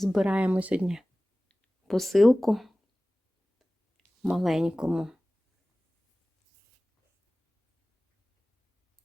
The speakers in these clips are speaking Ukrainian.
Збираємо сьогодні посилку маленькому.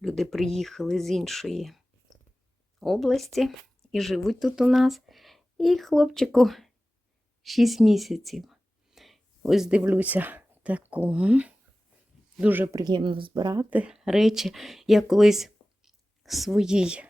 Люди приїхали з іншої області і живуть тут у нас. І хлопчику 6 місяців. Ось дивлюся такого. Дуже приємно збирати речі. Я колись своїй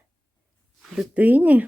дитині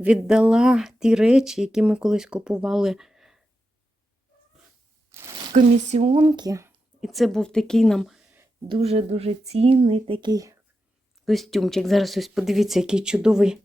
віддала ті речі, які ми колись купували в комісіонки. І це був такий нам дуже-дуже цінний такий костюмчик. Зараз ось подивіться, який чудовий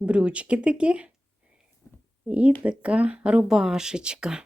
брючки такі. І така рубашечка.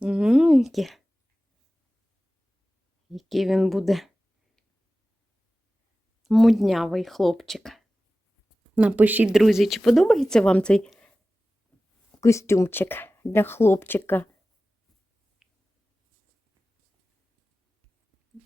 Угу, які. Який він буде муднявий хлопчик. Напишіть, друзі, чи подобається вам цей костюмчик для хлопчика?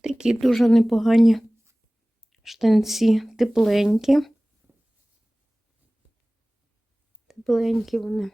Такі дуже непогані штанці, тепленькі. Тепленькі вони.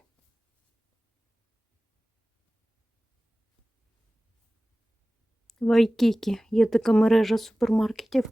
Вайкікі. Є така мережа супермаркетів.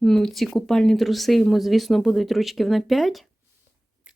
Ну, ці купальні труси йому, звісно, будуть ручків на 5,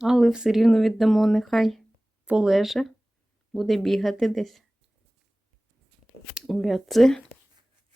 але все рівно віддамо, нехай полеже, буде бігати десь. А це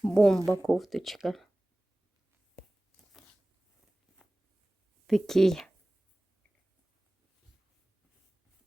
бомба кофточка. Такий.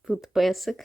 Тут песик.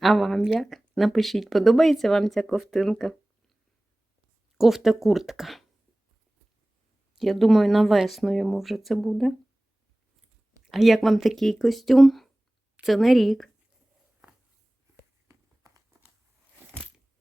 А вам як? Напишіть, подобається вам ця ковтинка? Кофта-куртка. Я думаю, на весну йому вже це буде. А як вам такий костюм? Це на рік.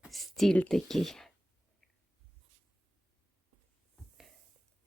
Стіль такий.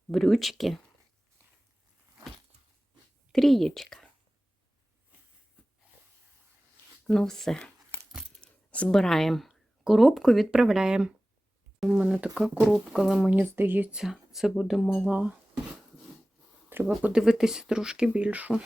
Брючки. Трієчка. Ну все. Збираємо. Коробку відправляємо. У мене така коробка, але мені здається, це буде мала. Треба подивитися трошки більшу.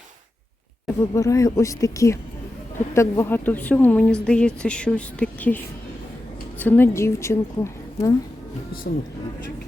Я вибираю ось такі. Тут так багато всього, мені здається, що ось такі. Це на дівчинку. Да? Написано хлопчики.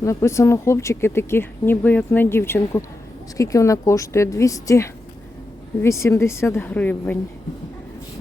Написано хлопчики такі, ніби як на дівчинку. Скільки вона коштує? 280 гривень.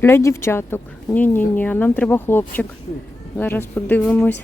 Для дівчаток. Ні-ні-ні, а нам треба хлопчик. Зараз подивимось.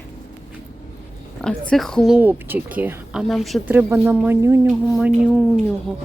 А це хлопчики. А нам ще треба на манюнього, манюнього.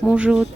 Може, от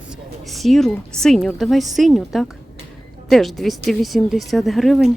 сіру, синю, давай синю, так? Теж 280 гривень.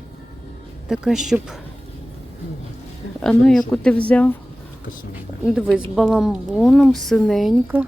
Така, щоб. А ну, яку ти взяв? Дивись, з баламбоном, синенька.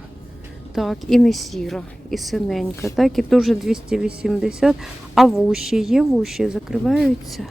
Так, і не сіра, і синенька. Так, і теж 280. А вуші є, вуші закриваються.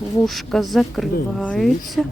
Вушка закриваються.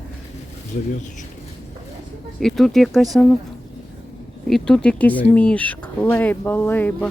Зав'язочки. І тут якась ну, і тут якийсь мішк. Лейба, лейба.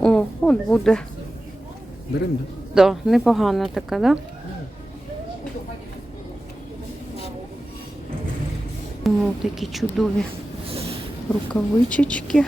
О, от буде. Беремо, да? Да, непогана така, да? О, такі чудові рукавичечки.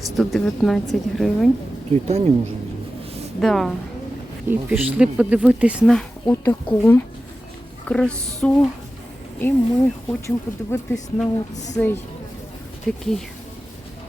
119 гривень. То і Таню може. Да. І пішли подивитись на отаку красу. І ми хочемо подивитись на оцей такий.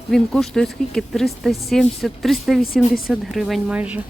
Він коштує скільки? 370, 380 гривень майже.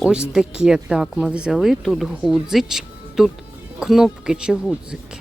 Ось такі так ми взяли. Тут гудзич, тут кнопки чи гудзики.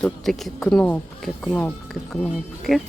Тут такі кнопки, кнопки, кнопки.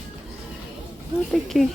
Ось такий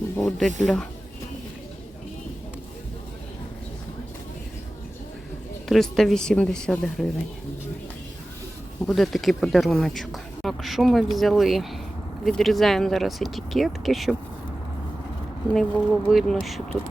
буде для 380 гривень. Буде такий подаруночок. Так, що ми взяли? Відрізаємо зараз етикетки, щоб не було видно, що тут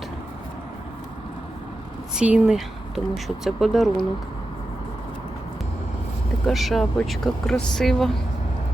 ціни, тому що це подарунок. Така шапочка красива.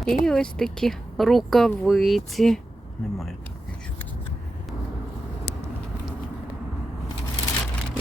І ось такі рукавиці. Немає тут нічого.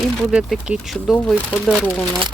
І буде такий чудовий подарунок.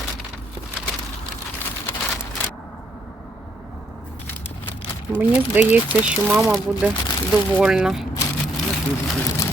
Мені здається, що мама буде довольна.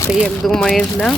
Ти як думаєш, да?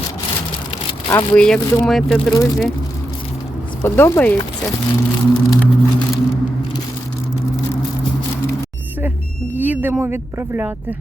А ви як думаєте, друзі? Сподобається? Їдемо відправляти.